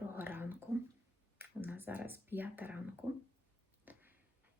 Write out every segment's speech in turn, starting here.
Доброго ранку. У нас зараз п'ята ранку.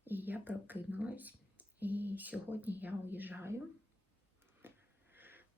І я прокинулась. І сьогодні я уїжджаю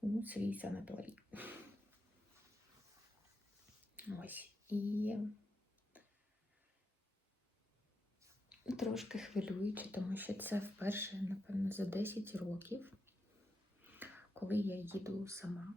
у свій санаторій. Ось. І трошки хвилююче, тому що це вперше, напевно, за 10 років, коли я їду сама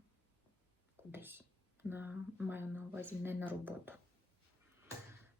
кудись. На, маю на увазі не на роботу,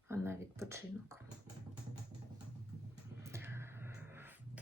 а на відпочинок.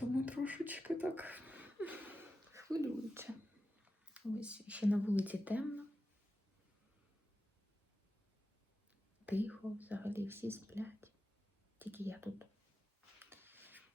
Тому трошечки так хвилююче. Ось ще на вулиці темно. Тихо, взагалі всі сплять. Тільки я тут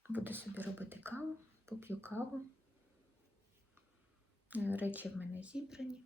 буду собі робити каву, поп'ю каву. Е, Речі в мене зібрані.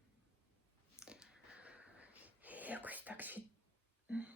Так ще,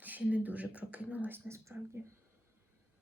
ще не дуже прокинулась насправді.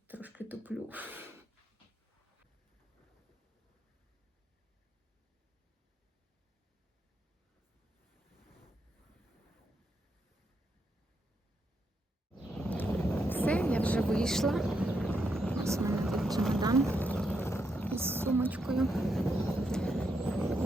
Трошки туплю. Все, я вже вийшла. Ось мене тут чемодан із сумочкою.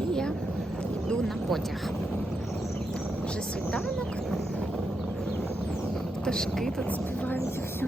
І я йду на потяг. Вже світанок. Пташки тут співають і все.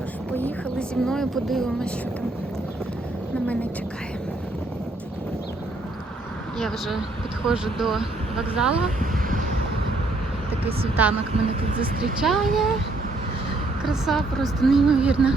Тож поїхали зі мною, подивимося, що там на мене чекає. Я вже підходжу до вокзалу. Такий світанок мене тут зустрічає. Краса просто неймовірна.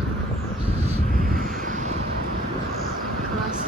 Клас.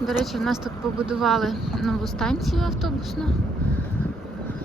До речі, в нас тут побудували нову станцію автобусну.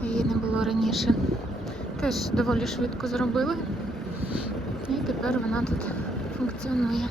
Її не було раніше. Теж доволі швидко зробили. І тепер вона тут функціонує.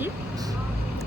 Брати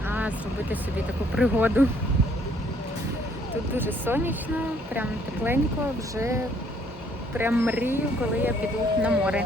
а зробити собі таку пригоду. Тут дуже сонячно, прям тепленько, вже прям мрію, коли я піду на море.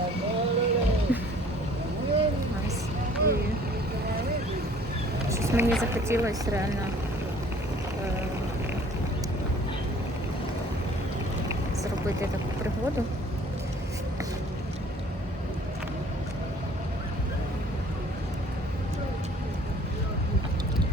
Щось мені захотілося реально е, зробити таку пригоду.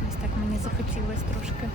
Ось так мені трошки.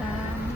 ем,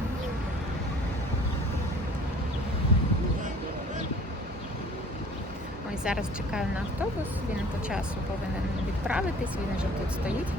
Ось зараз чекаю на автобус, він по часу повинен відправитись, він вже тут стоїть,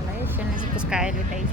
але ще не запускає людей.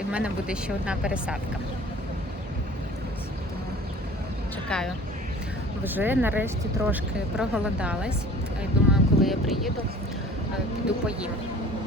І в мене буде ще одна пересадка. Чекаю. Вже нарешті трошки проголодалась. Думаю, коли я приїду, е, піду поїм.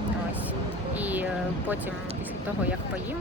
Ось. І е, потім, після того, як поїм,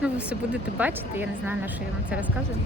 ну ви все будете бачити, я не знаю, на що я вам це розказую.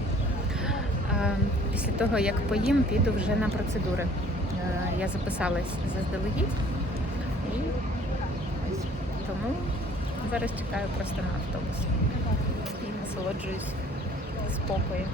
Е, Після того, як поїм, піду вже на процедури. Е, Я записалась заздалегідь. І ось тому зараз чекаю просто на автобус і насолоджуюсь спокоєм.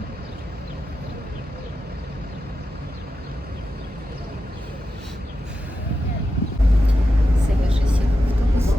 Все, я вже сіла в автобус.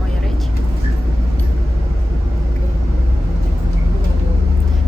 Мої речі.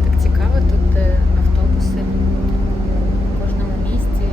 Так цікаво, тут е, автобуси в кожному місті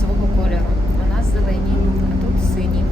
свого кольору. У нас зелені, а тут сині.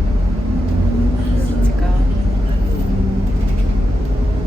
Дуже цікаво.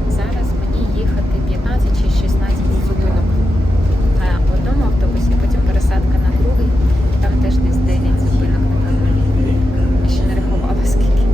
Зараз мені їхати 15 чи 16 зупинок на одному автобусі, потім пересадка на другий. Там теж десь 9 зупинок, напевно. Я ще не рахувала скільки.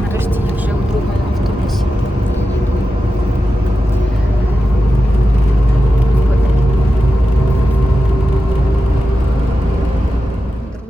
Нарешті я вже у другому автобусі.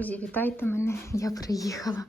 Їду. Друзі, вітайте мене, я приїхала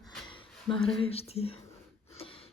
нарешті.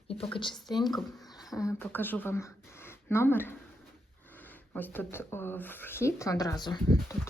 І поки частенько е, покажу вам номер. Ось тут вхід одразу. Тут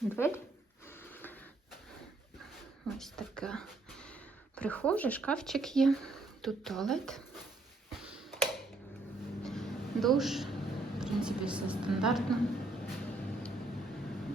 двері. Ось така прихожа, шкафчик є. Тут туалет. Душ. В принципі, все стандартно.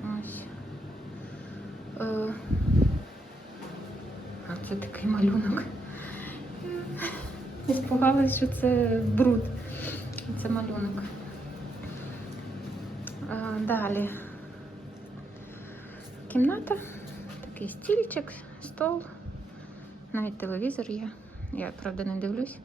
Ось. Е, а це такий малюнок. Я спугалась, що це бруд. Це малюнок. Далі. Кімната, такий стільчик, стол, навіть телевізор є. Я, правда, не дивлюсь.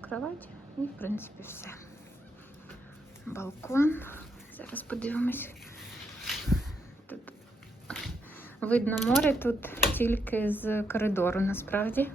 Кровать і, в принципі, все. Балкон. Зараз подивимось. Тут видно море тут тільки з коридору, насправді.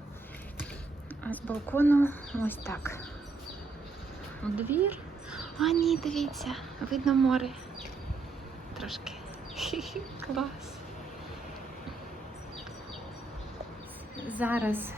А з балкону ось так. У двір. А, ні, дивіться, видно море. Трошки. Хі-хі, клас. Зараз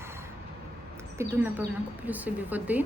піду, напевно, куплю собі води,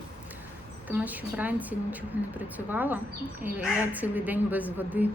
тому що вранці нічого не працювало. І я цілий день без води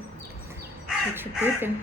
хочу пити.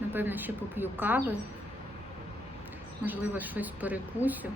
Напевно, ще поп'ю кави, можливо, щось перекусю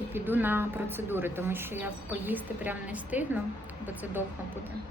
і піду на процедури, тому що я поїсти прям не встигну, бо це довго буде.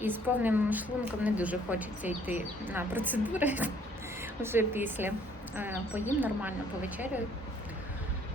І з повним шлунком не дуже хочеться йти на процедури вже після. Е, Поїм нормально, повечеряю.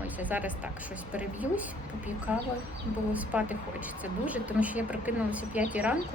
Ось, а зараз так, щось переб'юсь, поп'ю каву, бо спати хочеться дуже, тому що я прокинулася о 5 ранку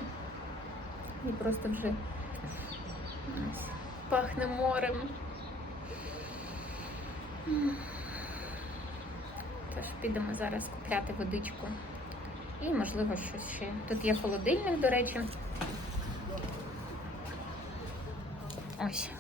і просто вже пахне морем. Тож підемо зараз купляти водичку. І, можливо, щось ще. Тут є холодильник, до речі. Ось.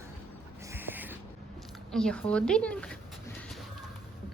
Є холодильник.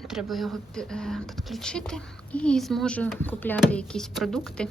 Треба його е, підключити і зможу купляти якісь продукти.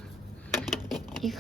Їх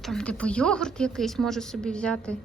там, типу, йогурт якийсь можу собі взяти,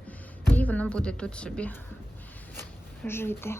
і воно буде тут собі жити.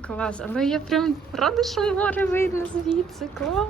Клас, але я прям рада, що море видно звідси. Клас.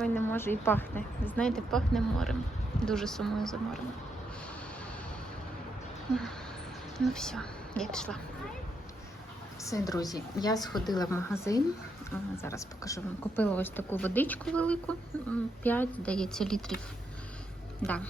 Ой, не може і пахне. Знаєте, пахне морем. Дуже сумую за морем. Ну все, я пішла. Все, друзі, я сходила в магазин. Зараз покажу вам. Купила ось таку водичку велику, 5, здається, літрів. Да.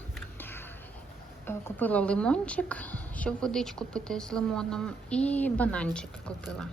Е, Купила лимончик, щоб водичку пити з лимоном, і бананчик купила.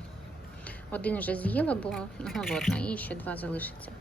Один вже з'їла, бо голодна, і ще два залишиться.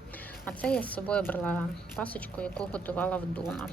А це я з собою брала пасочку, яку готувала вдома.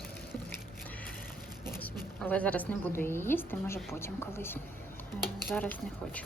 Але зараз не буду її їсти, може потім колись. Е, Зараз не хочу.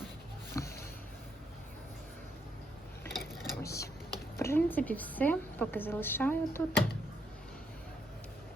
Ось. В принципі, все, поки залишаю тут.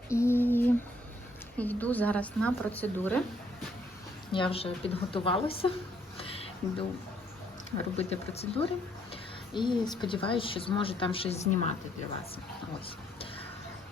І йду зараз на процедури. Я вже підготувалася. Йду робити процедури. І сподіваюся, що зможу там щось знімати для вас. Ось.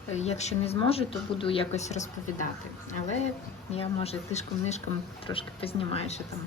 Е, Якщо не зможу, то буду якось розповідати. Але я може тишком-нишком трошки познімаю, що там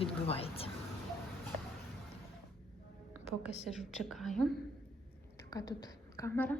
відбувається. Поки сижу, чекаю. Така тут камера.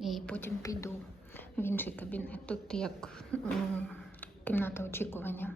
І потім піду в інший кабінет. Тут як кімната очікування.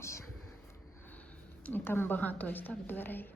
Ось. І там багато ось так дверей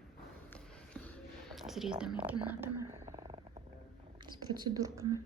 з різними кімнатами, з процедурками.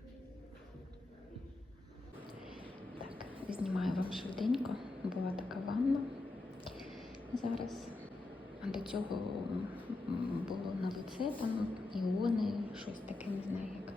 Так, знімаю вам швиденько. Була така ванна зараз. А до цього було на лице там іони, щось таке, не знаю, як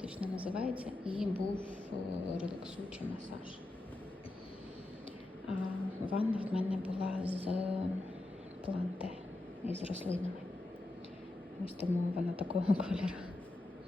точно називається. І був е, релаксуючий масаж. Ванна в мене була з планте із рослинами. Ось тому вона такого кольору.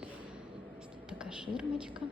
Тут така ширмочка.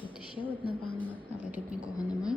Тут ще одна ванна, але тут нікого немає.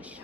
Ось.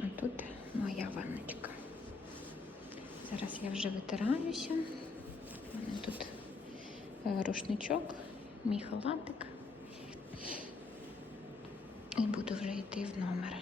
А тут моя ванночка. Зараз я вже витираюся. У мене тут е, рушничок, мій халатик. І буду вже йти в номер.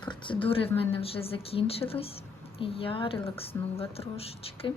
Процедури в мене вже закінчились, і я релакснула трошечки.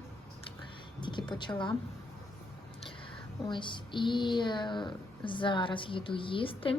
Тільки почала. Ось. І е, зараз їду їсти,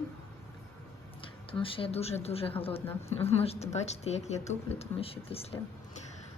тому що я дуже-дуже голодна. Ви можете бачити, як я туплю, тому що після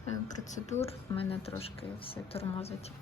е, процедур в мене трошки все тормозить.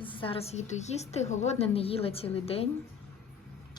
Зараз їду їсти. Голодна, не їла цілий день.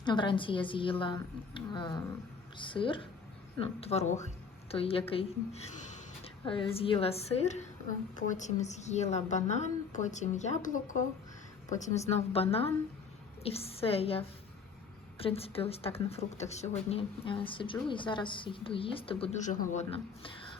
Вранці я з'їла е, сир, ну, творог, той який. Е, З'їла сир, потім з'їла банан, потім яблуко, потім знов банан. І все. Я, в принципі, ось так на фруктах сьогодні е, сиджу і зараз йду їсти, бо дуже голодна.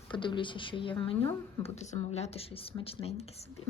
Подивлюся, що є в меню, буду замовляти щось смачненьке собі.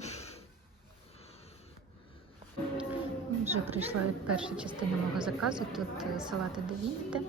Вже прийшла перша частина мого заказу. Тут е, салати девіте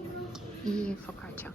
і фокача.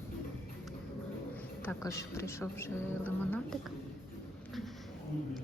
Також прийшов вже лимонадик.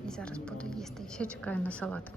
І зараз буду їсти. Ще чекаю на салат.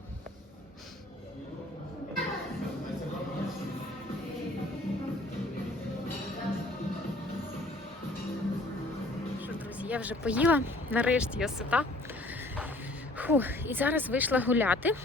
Я вже поїла. Нарешті я сита. Фу, і зараз вийшла гуляти.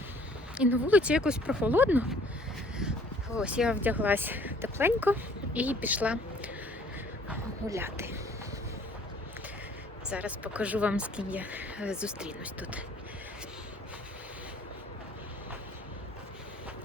І на вулиці якось прохолодно. Ось я вдяглась тепленько і пішла гуляти. Зараз покажу вам, з ким я е, зустрінусь тут.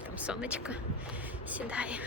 Там сонечко сідає.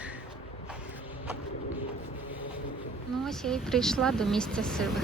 Ну ось я і прийшла до місця сили.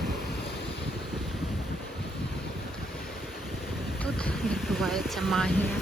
Тут відбувається магія.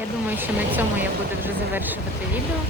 Я думаю, що на цьому я буду завершувати відео.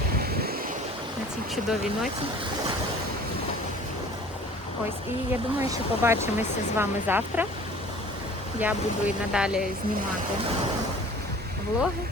На цій чудовій ноті. Ось, і я думаю, що побачимося з вами завтра. Я буду і надалі знімати влоги.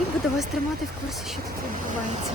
І буду вас тримати в курсі, що тут відбувається.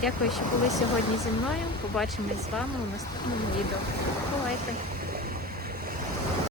Дякую, що були сьогодні зі мною. Побачимось з вами у наступному відео. Бувайте!